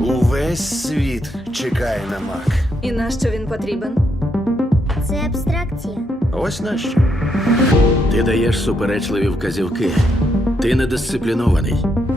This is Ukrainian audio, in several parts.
Увесь світ чекає на мак. І нащо він потрібен? Це абстракція. Ось нащо. Ти даєш суперечливі вказівки. Ти недисциплінований.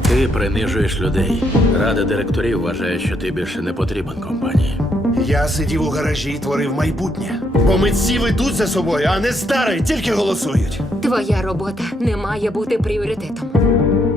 Ти принижуєш людей. Рада директорів вважає, що ти більше не потрібен компанії. Я сидів у гаражі і творив майбутнє. Бо митці ведуть за собою, а не старий, тільки голосують. Твоя робота не має бути пріоритетом.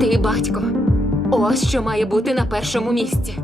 Ти батько. Ось що має бути на першому місці.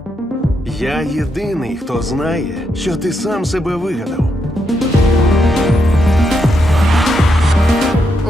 Я єдиний, хто знає, що ти сам себе вигадав.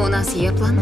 У нас є план.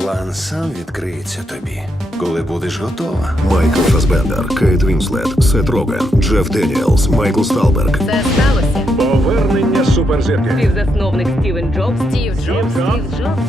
План сам відкриється тобі, коли будеш готова. Майкл Фасбендер, Кейт Вінслет, Сет Роген, Джеф Деніелс, Майкл Сталберг. Це сталося. Повернення суперзірки. Співзасновник Стівен Джобс. Стів Джобс. Стів Джобс.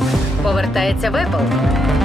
Повертається в Apple.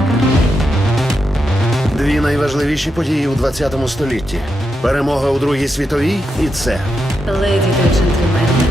Найважливіші події у 20 столітті: перемога у Другій світовій і це. Леді та джентльмени.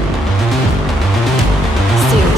Стів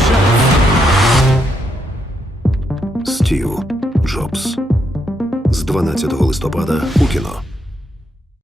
Джобс. Стів Джобс. З 12 листопада у кіно.